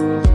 from a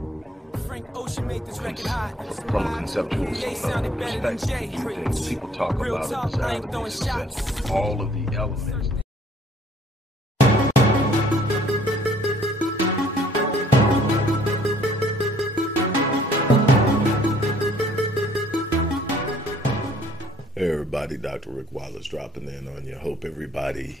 Dr. Rick Wallace dropping in on you. Hope everybody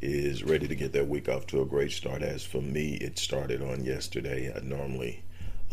is ready to get their week off to a great start. As for me, it started on yesterday. I normally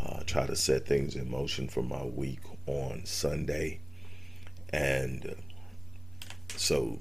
uh, try to set things in motion for my week on Sunday. And uh, so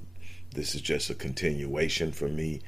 this is just a continuation for me,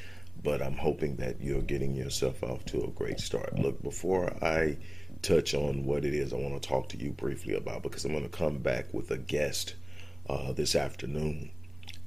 but I'm hoping that you're getting yourself off to a great start. Look, before I touch on what it is I want to talk to you briefly about, because I'm going to come back with a guest uh, this afternoon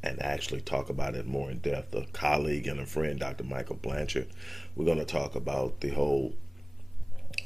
and actually talk about it more in depth. A colleague and a friend, Dr. Michael Blanchard. We're going to talk about the whole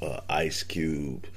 uh, Ice Cube,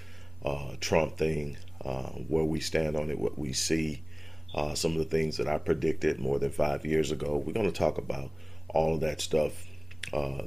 uh, Trump thing, uh, where we stand on it, what we see, uh, some of the things that I predicted more than five years ago. We're going to talk about all of that stuff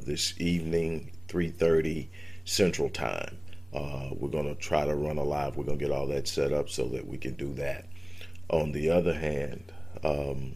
this evening, 3:30 Central Time. Uh, we're going to try to run a live. We're going to get all that set up so that we can do that. On the other hand, um,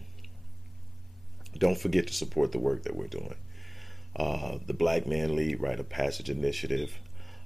don't forget to support the work that we're doing. Uh, the Black Men Lead Rite of Passage Initiative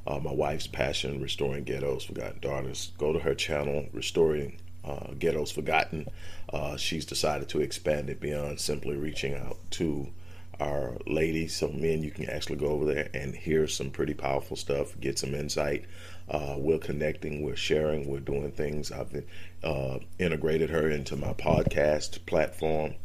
uh, my wife's passion, restoring ghettos, forgotten daughters. Go to her channel, restoring uh, ghettos forgotten. Uh, she's decided to expand it beyond simply reaching out to our ladies. So men, you can actually go over there and hear some pretty powerful stuff, get some insight. Uh, we're connecting, we're sharing, we're doing things. I've uh, integrated her into my podcast platform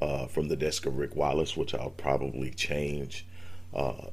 uh, from the desk of Rick Wallace, which I'll probably change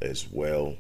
as well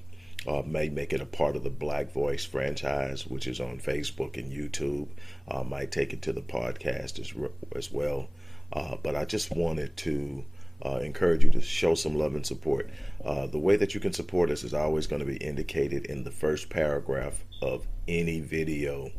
uh, may make it a part of the Black Voice franchise, which is on Facebook and YouTube. Uh, might take it to the podcast as, as well. Uh, but I just wanted to uh, encourage you to show some love and support. Uh, the way that you can support us is always going to be indicated in the first paragraph of any video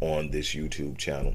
on this YouTube channel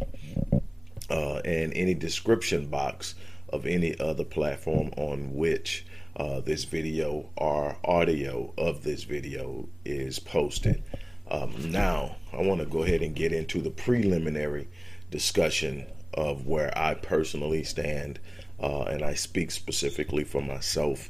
uh, and any description box of any other platform on which uh, this video or audio of this video is posted. Um, now, I want to go ahead and get into the preliminary discussion of where I personally stand, uh, and I speak specifically for myself.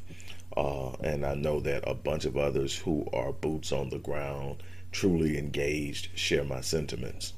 Uh, and I know that a bunch of others who are boots on the ground, truly engaged, share my sentiments.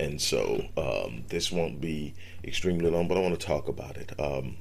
And so um, this won't be extremely long, but I want to talk about it. Um,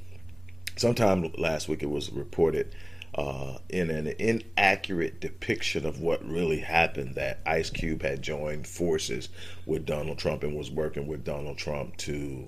sometime last week it was reported uh, in an inaccurate depiction of what really happened that Ice Cube had joined forces with Donald Trump and was working with Donald Trump to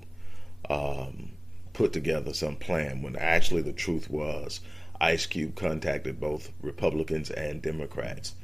um, put together some plan when actually the truth was Ice Cube contacted both Republicans and Democrats.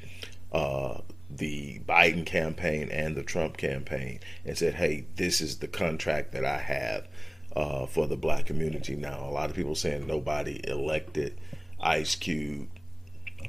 Uh, the Biden campaign and the Trump campaign and said, hey, this is the contract that I have uh, for the black community now. A lot of people saying nobody elected Ice Cube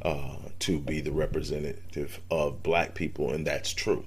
uh, to be the representative of black people, and that's true.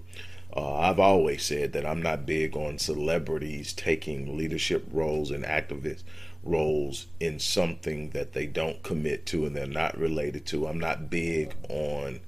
Uh, I've always said that I'm not big on celebrities taking leadership roles and activist roles in something that they don't commit to and they're not related to. I'm not big on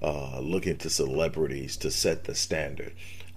uh, looking to celebrities to set the standard.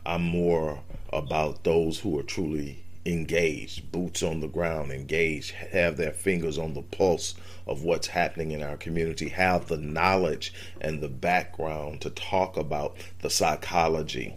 I'm more about those who are truly engaged, boots on the ground, engaged, have their fingers on the pulse of what's happening in our community, have the knowledge and the background to talk about the psychology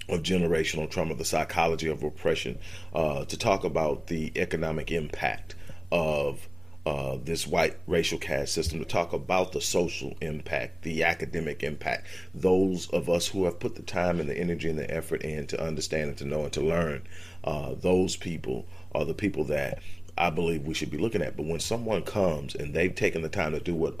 of generational trauma, the psychology of oppression, uh, to talk about the economic impact of uh, this white racial caste system to talk about the social impact, the academic impact. Those of us who have put the time and the energy and the effort in to understand and to know and to learn, uh, those people are the people that I believe we should be looking at. But when someone comes and they've taken the time to do what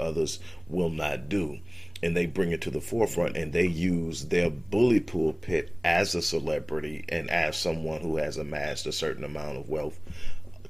others will not do, and they bring it to the forefront and they use their bully pulpit as a celebrity and as someone who has amassed a certain amount of wealth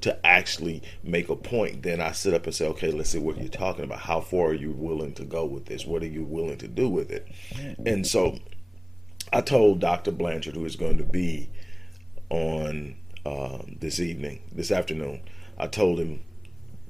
to actually make a point, then I sit up and say, okay, let's see what you're talking about. How far are you willing to go with this? What are you willing to do with it? And so I told Dr. Blanchard, who is going to be on um, this evening, this afternoon, I told him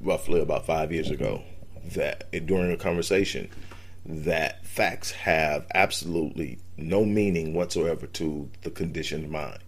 roughly about five years ago that during a conversation that facts have absolutely no meaning whatsoever to the conditioned mind.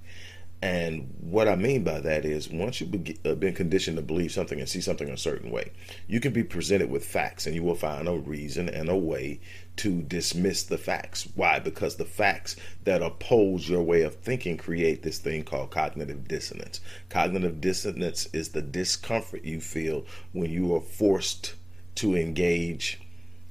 And what I mean by that is, once you've uh, been conditioned to believe something and see something a certain way, you can be presented with facts and you will find a reason and a way to dismiss the facts. Why? Because the facts that oppose your way of thinking create this thing called cognitive dissonance. Cognitive dissonance is the discomfort you feel when you are forced to engage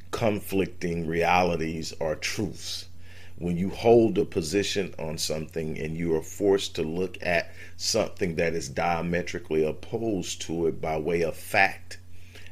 conflicting realities or truths when you hold a position on something and you are forced to look at something that is diametrically opposed to it by way of fact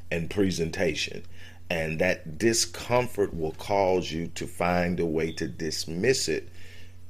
and presentation. And that discomfort will cause you to find a way to dismiss it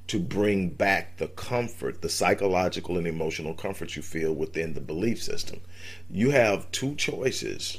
to bring back the comfort, the psychological and emotional comfort you feel within the belief system. You have two choices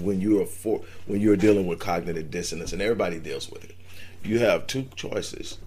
when you are for when you're dealing with cognitive dissonance, and everybody deals with it you have two choices.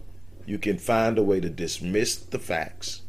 You can find a way to dismiss the facts,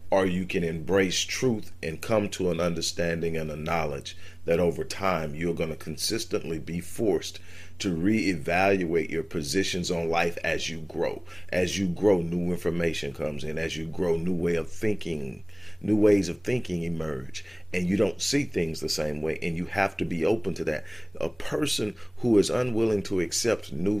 or you can embrace truth and come to an understanding and a knowledge that over time you're going to consistently be forced to reevaluate your positions on life as you grow. As you grow, new information comes in. As you grow, new way of thinking new ways of thinking emerge and you don't see things the same way and you have to be open to that. A person who is unwilling to accept new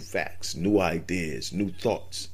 facts new ideas new thoughts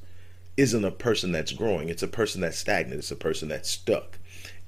isn't a person that's growing. It's a person that's stagnant. It's a person that's stuck.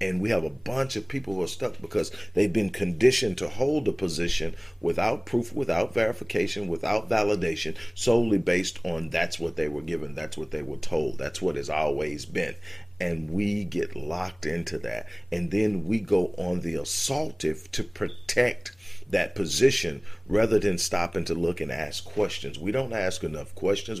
And we have a bunch of people who are stuck because they've been conditioned to hold a position without proof, without verification, without validation, solely based on that's what they were given, that's what they were told, that's what has always been and we get locked into that. And then we go on the assaultive to protect that position rather than stopping to look and ask questions. We don't ask enough questions.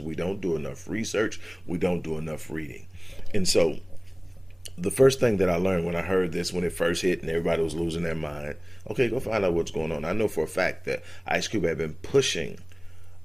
We don't do enough research. We don't do enough reading. And so, the first thing that I learned when I heard this, when it first hit and everybody was losing their mind, okay, go find out what's going on. I know for a fact that Ice Cube had been pushing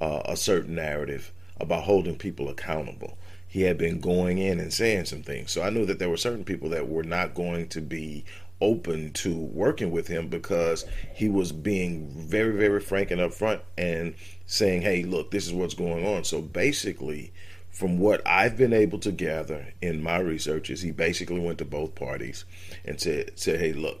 uh, a certain narrative about holding people accountable he had been going in and saying some things. So I knew that there were certain people that were not going to be open to working with him because he was being very, very frank and upfront and saying, hey, look, this is what's going on. So basically, from what I've been able to gather in my researches, he basically went to both parties and said, said hey, look,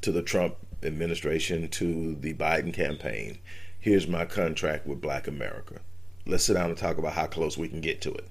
to the Trump administration, to the Biden campaign, here's my contract with Black America. Let's sit down and talk about how close we can get to it.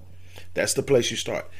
That's the place you start.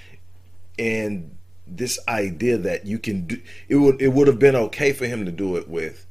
And this idea that you can do it would it would have been okay for him to do it with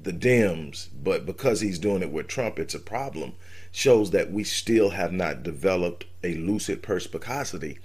the Dems, but because he's doing it with Trump, it's a problem. Shows that we still have not developed a lucid perspicacity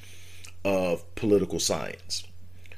of political science.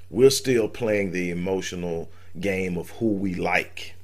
We're still playing the emotional game of who we like.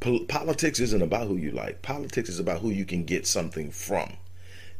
politics isn't about who you like. Politics is about who you can get something from.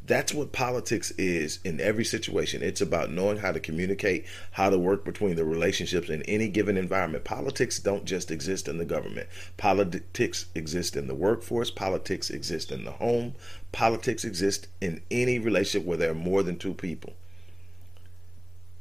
That's what politics is in every situation. It's about knowing how to communicate, how to work between the relationships in any given environment. Politics don't just exist in the government. Politics exist in the workforce. Politics exist in the home. Politics exist in any relationship where there are more than two people.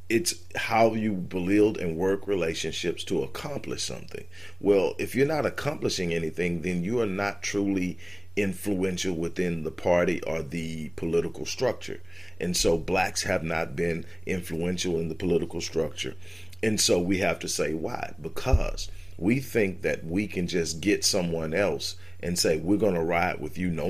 It's how you build and work relationships to accomplish something. Well, if you're not accomplishing anything, then you are not truly influential within the party or the political structure. And so blacks have not been influential in the political structure. And so we have to say why? Because we think that we can just get someone else and say, we're going to ride with you no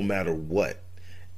matter what.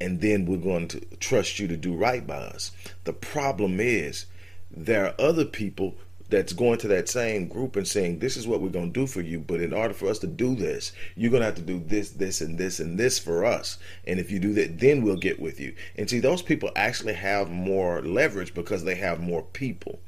And then we're going to trust you to do right by us. The problem is, there are other people that's going to that same group and saying, This is what we're going to do for you. But in order for us to do this, you're going to have to do this, this, and this, and this for us. And if you do that, then we'll get with you. And see, those people actually have more leverage because they have more people.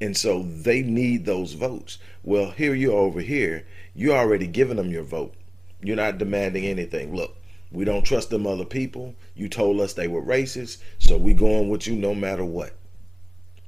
And so they need those votes. Well, here you are over here. You're already giving them your vote. You're not demanding anything. Look, we don't trust them other people. You told us they were racist, so we going with you no matter what.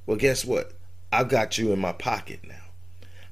Well, guess what? I've got you in my pocket now.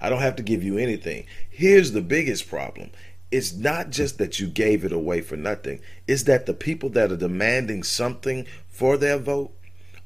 I don't have to give you anything. Here's the biggest problem it's not just that you gave it away for nothing, it's that the people that are demanding something for their vote,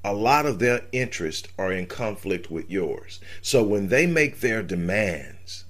a lot of their interests are in conflict with yours. So when they make their demands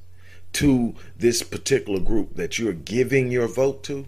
to this particular group that you're giving your vote to,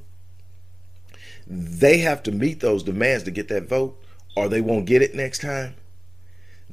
they have to meet those demands to get that vote, or they won't get it next time.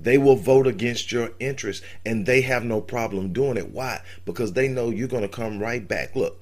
They will vote against your interests and they have no problem doing it. Why? Because they know you're going to come right back. Look,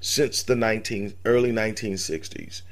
since the 19 early 1960s,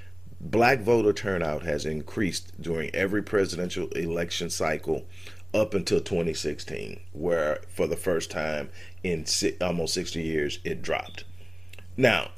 black voter turnout has increased during every presidential election cycle up until 2016, where for the first time in almost 60 years it dropped. Now,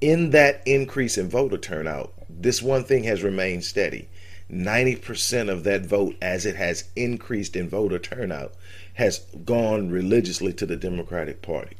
in that increase in voter turnout, this one thing has remained steady. 90% of that vote, as it has increased in voter turnout, has gone religiously to the Democratic Party.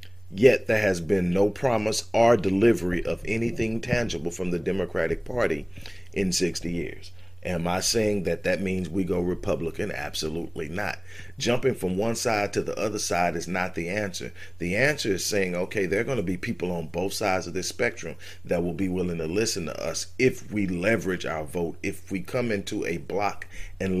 Yet there has been no promise or delivery of anything tangible from the Democratic Party in 60 years. Am I saying that that means we go Republican? Absolutely not. Jumping from one side to the other side is not the answer. The answer is saying, okay, there are going to be people on both sides of this spectrum that will be willing to listen to us if we leverage our vote, if we come into a block and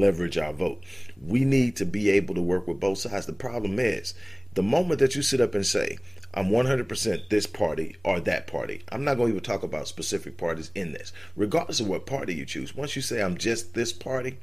leverage our vote. We need to be able to work with both sides. The problem is, the moment that you sit up and say, I'm 100% this party or that party. I'm not going to even talk about specific parties in this. Regardless of what party you choose, once you say I'm just this party,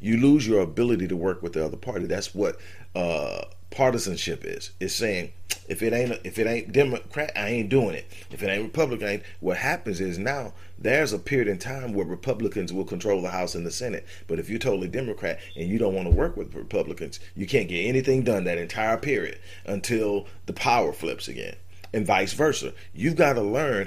you lose your ability to work with the other party. That's what uh, partisanship is. It's saying if it ain't if it ain't Democrat, I ain't doing it. If it ain't Republican, ain't. what happens is now there's a period in time where Republicans will control the House and the Senate. But if you're totally Democrat and you don't want to work with Republicans, you can't get anything done that entire period until the power flips again and vice versa. You've got to learn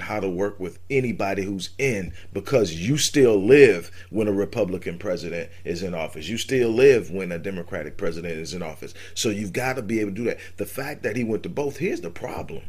how to work with anybody who's in because you still live when a Republican president is in office. You still live when a Democratic president is in office. So you've got to be able to do that. The fact that he went to both, here's the problem.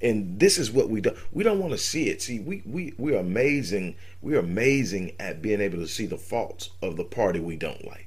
And this is what we do. We don't want to see it. See, we we we're amazing. We're amazing at being able to see the faults of the party we don't like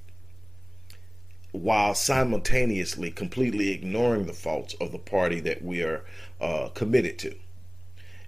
while simultaneously completely ignoring the faults of the party that we are uh, committed to.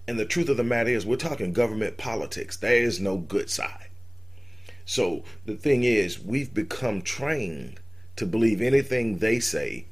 And the truth of the matter is, we're talking government politics. There is no good side. So the thing is, we've become trained to believe anything they say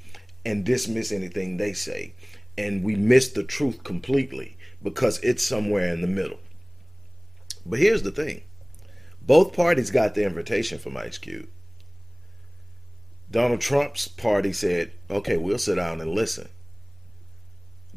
and dismiss anything they say. And we miss the truth completely because it's somewhere in the middle. But here's the thing both parties got the invitation from Ice Cube. Donald Trump's party said, okay, we'll sit down and listen.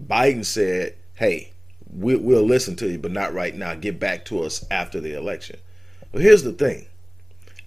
Biden said, hey, we, will listen to you, but not right now. Get back to us after the election. Well, here's the thing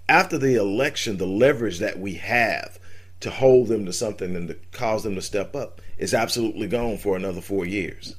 after the election, the leverage that we have to hold them to something and to cause them to step up is absolutely gone for another four years.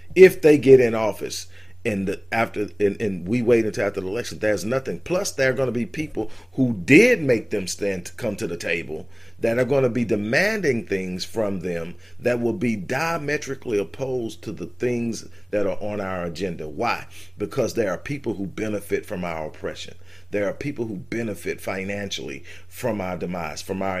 If they get in office and after and, and, we wait until after the election. There's nothing. Plus there are going to be people who did make them stand to come to the table that are going to be demanding things from them that will be diametrically opposed to the things that are on our agenda. Why? Because there are people who benefit from our oppression there are people who benefit financially from our demise, from our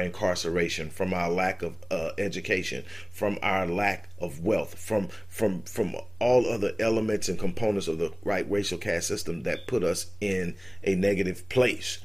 incarceration, from our lack of uh, education, from our lack of wealth, from from from all other elements and components of the right racial caste system that put us in a negative place.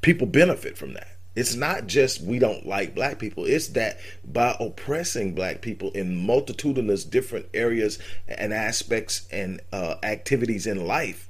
People benefit from that. It's not just we don't like black people. It's that by oppressing black people in multitudinous different areas and aspects and uh, activities in life,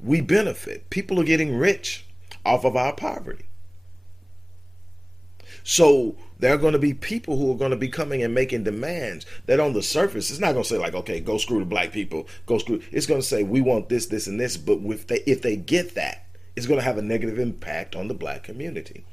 we benefit. People are getting rich off of our poverty. So there are going to be people who are going to be coming and making demands that on the surface, it's not going to say like, okay, go screw the black people, go screw. It's going to say we want this, this, and this. But if they if they get that, it's going to have a negative impact on the black community.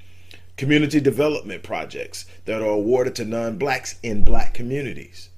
Community development projects that are awarded to non-blacks in black communities.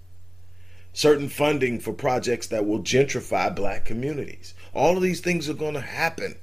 Certain funding for projects that will gentrify black communities all of these things are going to happen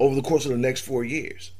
over the course of the next four years.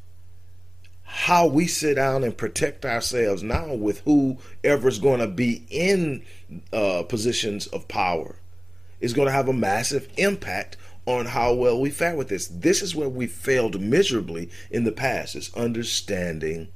How we sit down and protect ourselves now with whoever's going to be in uh, positions of power is going to have a massive impact on how well we fare with this. This is where we failed miserably in the past is understanding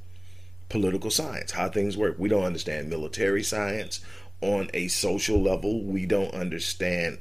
political science, how things work. We don't understand military science on a social level. We don't understand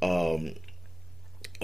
um,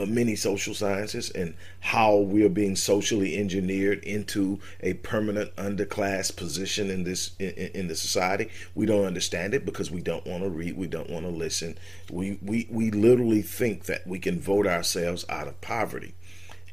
uh, many social sciences and how we are being socially engineered into a permanent underclass position in this in, in the society. We don't understand it because we don't want to read, we don't want to listen. We we we literally think that we can vote ourselves out of poverty.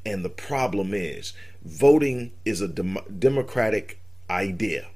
And the problem is, voting is a dem- democratic idea.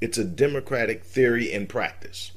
It's a democratic theory and practice.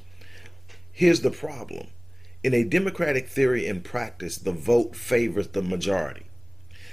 Here's the problem in a democratic theory and practice, the vote favors the majority.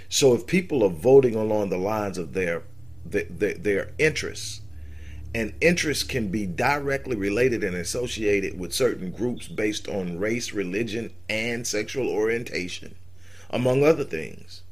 So if people are voting along the lines of their their, their interests, and interests can be directly related and associated with certain groups based on race, religion, and sexual orientation, among other things.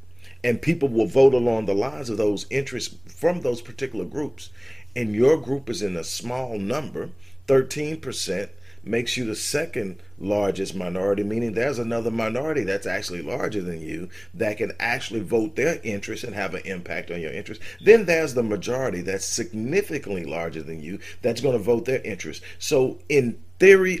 And people will vote along the lines of those interests from those particular groups. And your group is in a small number, 13%, makes you the second largest minority, meaning there's another minority that's actually larger than you that can actually vote their interest and have an impact on your interest. Then there's the majority that's significantly larger than you that's going to vote their interest. So, in theory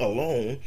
alone,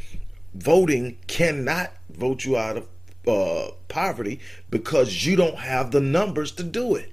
voting cannot vote you out of uh, poverty because you don't have the numbers to do it.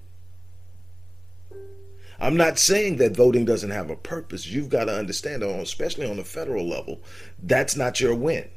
I'm not saying that voting doesn't have a purpose. You've got to understand, especially on the federal level, that's not your win.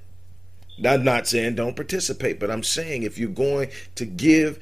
I'm not saying don't participate, but I'm saying if you're going to give,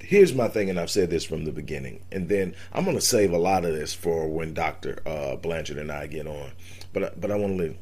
here's my thing, and I've said this from the beginning, and then I'm going to save a lot of this for when Dr. Uh, Blanchard and I get on. But but I want to leave.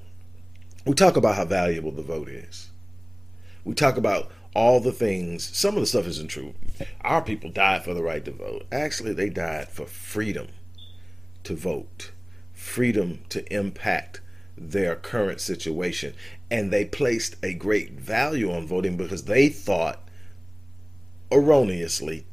We talk about how valuable the vote is. We talk about all the things. Some of the stuff isn't true. Our people died for the right to vote. Actually, they died for freedom to vote, freedom to impact their current situation. And they placed a great value on voting because they thought erroneously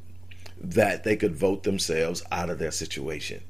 that they could vote themselves out of their situation.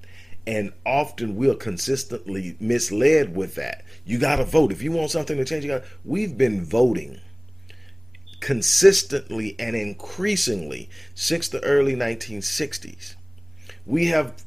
And often we're consistently misled with that. You got to vote. If you want something to change, you got We've been voting consistently and increasingly since the early 1960s. We have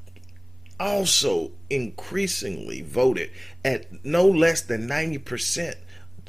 also increasingly voted at no less than 90%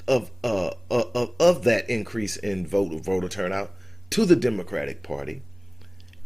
of, uh, uh, of, of that increase in vote voter turnout to the Democratic Party.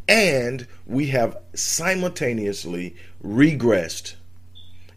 And we have simultaneously regressed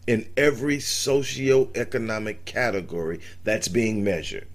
in every socioeconomic category that's being measured.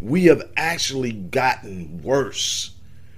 We have actually gotten worse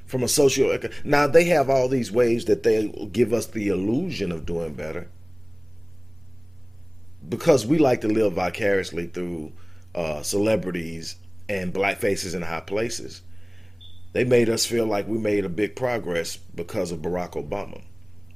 from a social. Now they have all these ways that they give us the illusion of doing better because we like to live vicariously through uh, celebrities and black faces in high places. They made us feel like we made a big progress because of Barack Obama.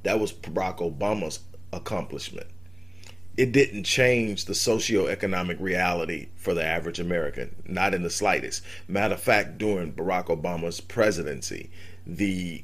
That was Barack Obama's accomplishment it didn't change the socioeconomic reality for the average American, not in the slightest. Matter of fact, during Barack Obama's presidency, the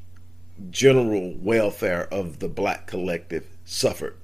general welfare of the black collective suffered.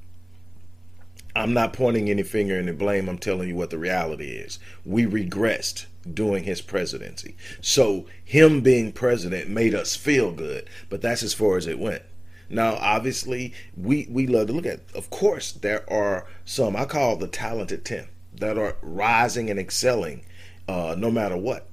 I'm not pointing any finger any blame. I'm telling you what the reality is. We regressed during his presidency. So, him being president made us feel good, but that's as far as it went. Now, obviously, we we love to look at. Of course, there are some I call the talented ten that are rising and excelling, uh, no matter what.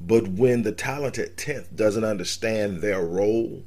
But when the talented tenth doesn't understand their role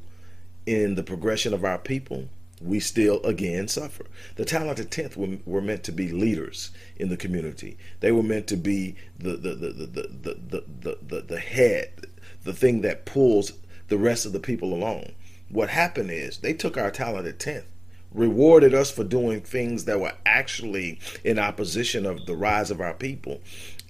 in the progression of our people, we still again suffer. The talented tenth were, were meant to be leaders in the community. They were meant to be the the the the the the, the, the, the head, the thing that pulls the rest of the people along. What happened is they took our talented 10th, rewarded us for doing things that were actually in opposition of the rise of our people,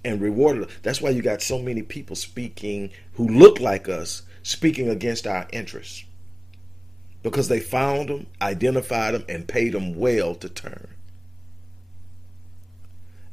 and rewarded. That's why you got so many people speaking who look like us speaking against our interests because they found them, identified them, and paid them well to turn.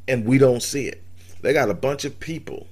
And we don't see it. They got a bunch of people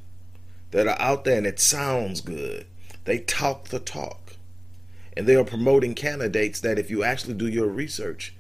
that are out there and it sounds good. They talk the talk and they are promoting candidates that if you actually do your research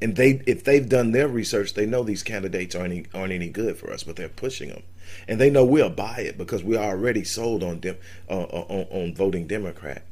And they, if they've done their research, they know these candidates aren't any, aren't any good for us, but they're pushing them, and they know we'll buy it because we're already sold on dem, uh, uh on, on voting Democrat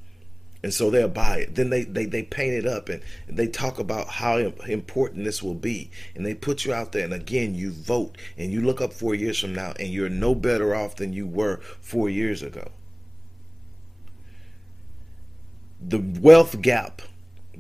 and so they'll buy it. Then they, they, they paint it up and they talk about how important this will be. And they put you out there. And again, you vote and you look up four years from now and you're no better off than you were four years ago. The wealth gap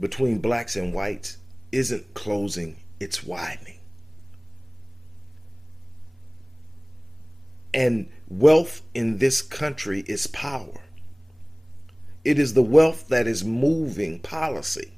between blacks and whites isn't closing, it's widening. And wealth in this country is power. It is the wealth that is moving policy.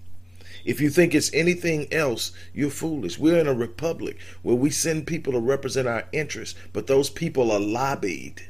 If you think it's anything else, you're foolish. We're in a republic where we send people to represent our interests, but those people are lobbied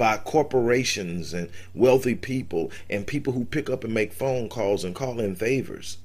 by corporations and wealthy people and people who pick up and make phone calls and call in favors.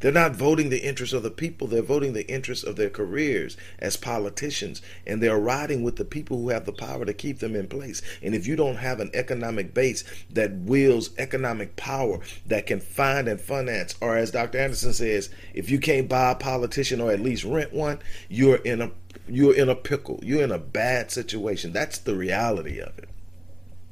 They're not voting the interests of the people, they're voting the interests of their careers as politicians. And they're riding with the people who have the power to keep them in place. And if you don't have an economic base that wields economic power that can find and finance, or as Dr. Anderson says, if you can't buy a politician or at least rent one, you're in a you're in a pickle. You're in a bad situation. That's the reality of it.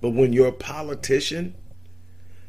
But when you're politician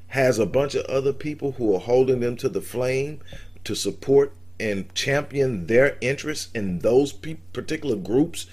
has a bunch of other people who are holding them to the flame to support and champion their interests in those pe- particular groups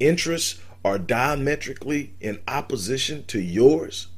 interests are diametrically in opposition to yours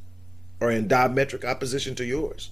or in diametric opposition to yours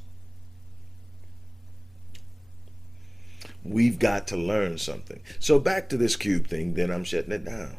we've got to learn something so back to this cube thing then i'm shutting it down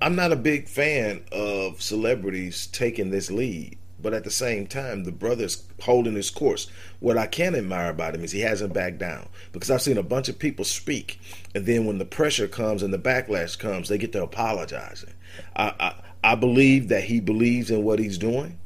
i'm not a big fan of celebrities taking this lead but at the same time, the brother's holding his course. What I can admire about him is he hasn't backed down because I've seen a bunch of people speak, and then when the pressure comes and the backlash comes, they get to apologizing. I, I, I believe that he believes in what he's doing,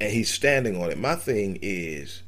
and he's standing on it. My thing is,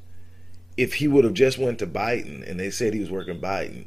if he would have just went to Biden and they said he was working Biden,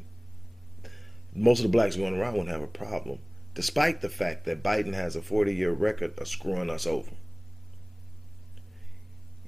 most of the blacks going around wouldn't have a problem, despite the fact that Biden has a 40 year record of screwing us over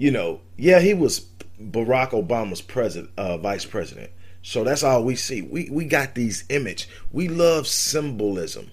you know, yeah, he was Barack Obama's president, uh, vice president. So that's all we see. We we got these image. We love symbolism.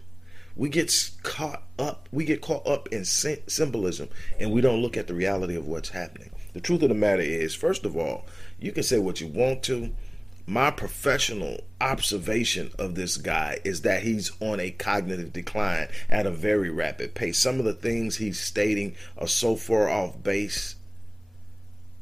We get caught up. We get caught up in symbolism, and we don't look at the reality of what's happening. The truth of the matter is, first of all, you can say what you want to. My professional observation of this guy is that he's on a cognitive decline at a very rapid pace. Some of the things he's stating are so far off base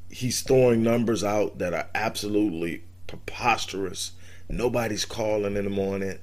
he's throwing numbers out that are absolutely preposterous. Nobody's calling in the morning.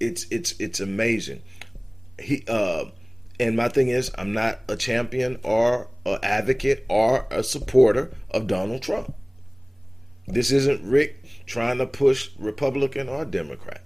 It's it's it's amazing. He uh and my thing is I'm not a champion or an advocate or a supporter of Donald Trump. This isn't Rick trying to push Republican or Democrat.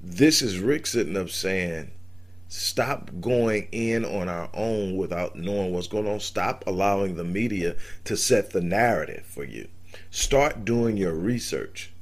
This is Rick sitting up saying Stop going in on our own without knowing what's going on. Stop allowing the media to set the narrative for you. Start doing your research.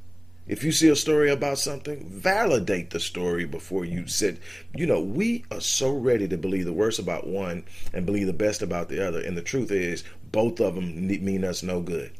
If you see a story about something, validate the story before you sit. You know, we are so ready to believe the worst about one and believe the best about the other. And the truth is, both of them mean us no good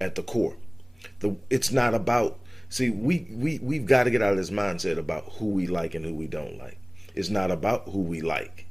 at the core. The, it's not about, see, we, we, we've got to get out of this mindset about who we like and who we don't like. It's not about who we like.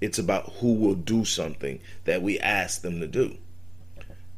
It's about who will do something that we ask them to do.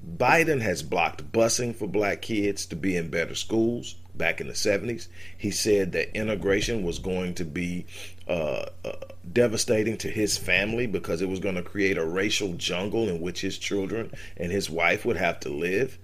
Biden has blocked busing for black kids to be in better schools back in the 70s. He said that integration was going to be uh, uh, devastating to his family because it was going to create a racial jungle in which his children and his wife would have to live.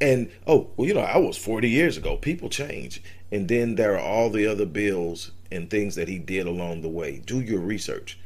And oh, well, you know, I was 40 years ago. People change. And then there are all the other bills and things that he did along the way. Do your research.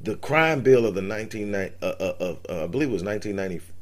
The crime bill of the 1990, uh, uh, uh, I believe it was 1994.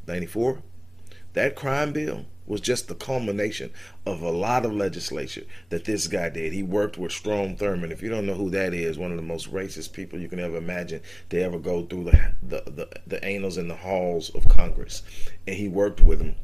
That crime bill was just the culmination of a lot of legislation that this guy did. He worked with Strom Thurmond. If you don't know who that is, one of the most racist people you can ever imagine to ever go through the the the, the annals and the halls of Congress, and he worked with him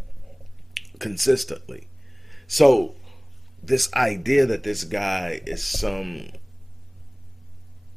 consistently. So this idea that this guy is some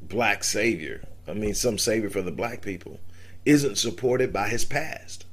black savior, I mean, some savior for the black people, isn't supported by his past.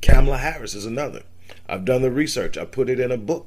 Kamala Harris is another. I've done the research. I put it in a book.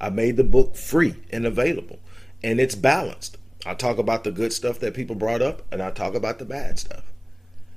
I made the book free and available, and it's balanced. I talk about the good stuff that people brought up, and I talk about the bad stuff.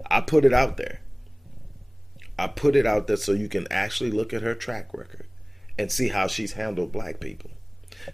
I put it out there. I put it out there so you can actually look at her track record and see how she's handled black people.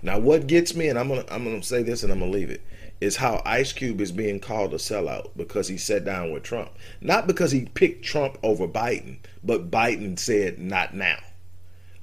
Now, what gets me, and I'm gonna I'm gonna say this and I'm gonna leave it, is how Ice Cube is being called a sellout because he sat down with Trump. Not because he picked Trump over Biden, but Biden said not now.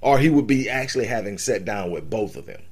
Or he would be actually having sat down with both of them.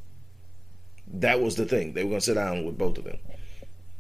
That was the thing. They were gonna sit down with both of them.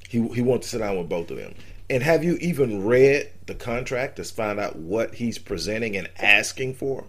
He he wanted to sit down with both of them. And have you even read the contract to find out what he's presenting and asking for?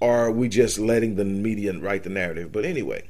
Or are we just letting the media write the narrative? But anyway,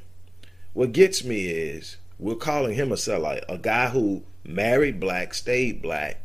what gets me is we're calling him a sellout, a guy who married black, stayed black,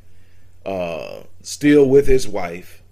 uh, still with his wife,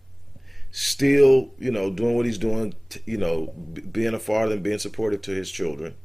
still, you know, doing what he's doing, you know, being a father and being supportive to his children.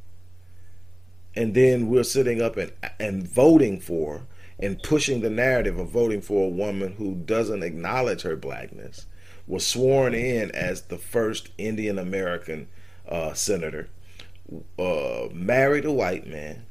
And then we're sitting up and and voting for and pushing the narrative of voting for a woman who doesn't acknowledge her blackness was sworn in as the first Indian American uh, senator, uh, married a white man,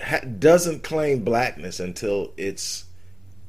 ha- doesn't claim blackness until it's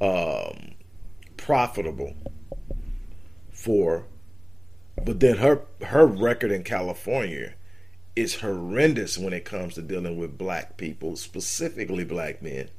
um, profitable for, but then her her record in California is horrendous when it comes to dealing with black people, specifically black men.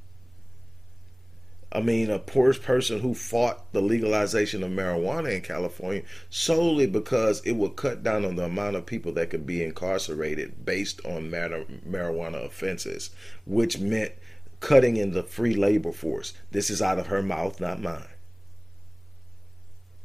I mean, a poor person who fought the legalization of marijuana in California solely because it would cut down on the amount of people that could be incarcerated based on marijuana offenses, which meant cutting in the free labor force. This is out of her mouth, not mine.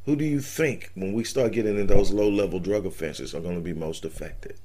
Who do you think, when we start getting into those low level drug offenses, are going to be most affected?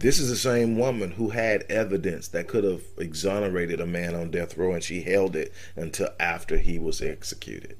This is the same woman who had evidence that could have exonerated a man on death row, and she held it until after he was executed.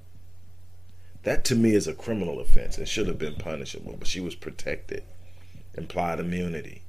That to me is a criminal offense and should have been punishable, but she was protected, implied immunity.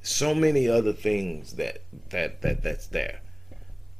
So many other things that that that that's there.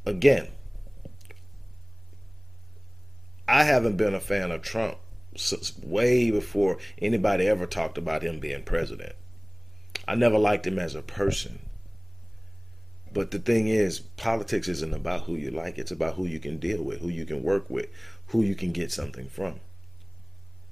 Again, I haven't been a fan of Trump since way before anybody ever talked about him being president. I never liked him as a person. But the thing is, politics isn't about who you like, it's about who you can deal with, who you can work with, who you can get something from.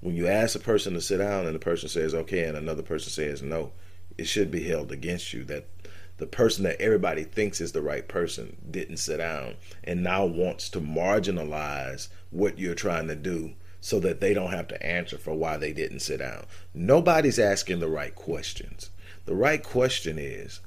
When you ask a person to sit down and the person says okay and another person says no, it should be held against you that the person that everybody thinks is the right person didn't sit down and now wants to marginalize what you're trying to do so that they don't have to answer for why they didn't sit down. Nobody's asking the right questions. The right question is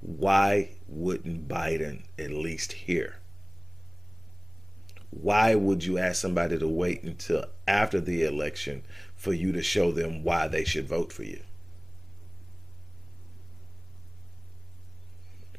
why wouldn't Biden at least hear? Why would you ask somebody to wait until after the election for you to show them why they should vote for you?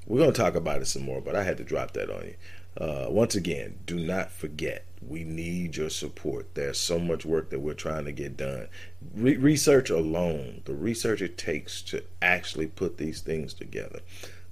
We're going to talk about it some more, but I had to drop that on you. Uh, once again, do not forget we need your support. There's so much work that we're trying to get done. Re- research alone, the research it takes to actually put these things together,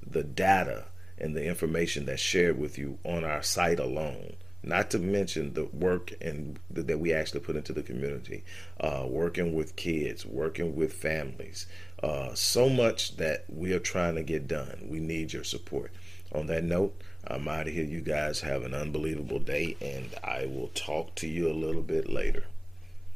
the data and the information that's shared with you on our site alone. Not to mention the work and that we actually put into the community, uh, working with kids, working with families, uh, so much that we are trying to get done. We need your support. On that note, I'm out of here. You guys have an unbelievable day, and I will talk to you a little bit later.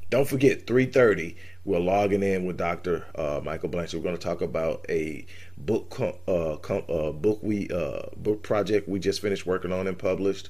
Don't forget, 3:30, we're logging in with Dr. Uh, Michael Blanchard. We're going to talk about a book uh, uh, book we uh, book project we just finished working on and published.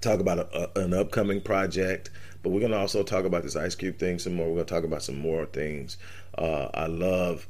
Talk about a, a, an upcoming project, but we're going to also talk about this Ice Cube thing some more. We're going to talk about some more things. Uh, I love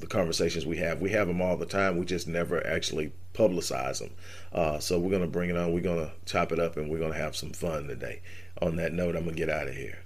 the conversations we have. We have them all the time. We just never actually publicize them. Uh, so we're going to bring it on. We're going to chop it up and we're going to have some fun today. On that note, I'm going to get out of here.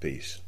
Peace.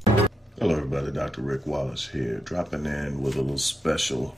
Hello, everybody. Dr. Rick Wallace here, dropping in with a little special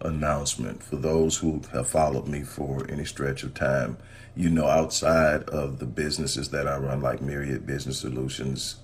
announcement for those who have followed me for any stretch of time. You know, outside of the businesses that I run, like Myriad Business Solutions,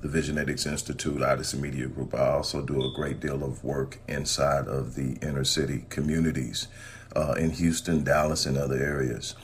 the Visionetics Institute, Odyssey Media Group, I also do a great deal of work inside of the inner city communities uh, in Houston, Dallas, and other areas.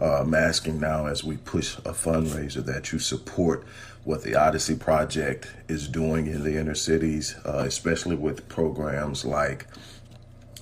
Uh, I'm asking now as we push a fundraiser that you support what the Odyssey Project is doing in the inner cities, uh, especially with programs like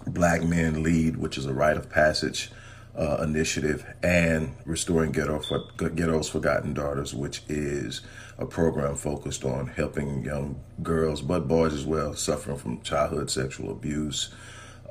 Black Men Lead, which is a rite of passage uh, initiative, and Restoring Ghetto for, Ghetto's Forgotten Daughters, which is a program focused on helping young girls, but boys as well, suffering from childhood sexual abuse,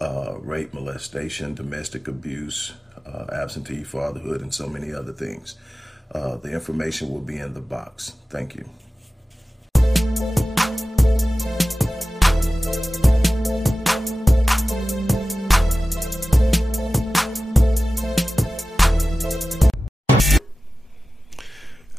uh, rape, molestation, domestic abuse, uh, absentee fatherhood, and so many other things. Uh, the information will be in the box. Thank you.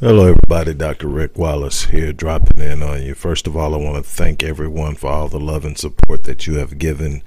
Hello, everybody. Dr. Rick Wallace here, dropping in on you. First of all, I want to thank everyone for all the love and support that you have given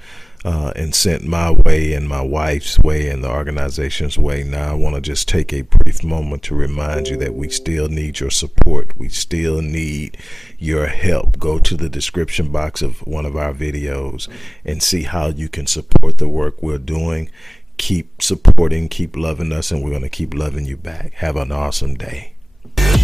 uh, and sent my way and my wife's way and the organization's way. Now, I want to just take a brief moment to remind you that we still need your support. We still need your help. Go to the description box of one of our videos and see how you can support the work we're doing. Keep supporting, keep loving us, and we're going to keep loving you back. Have an awesome day.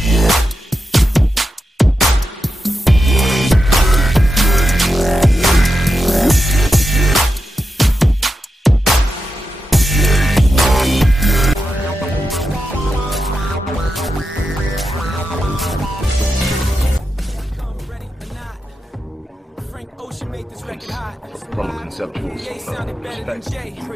From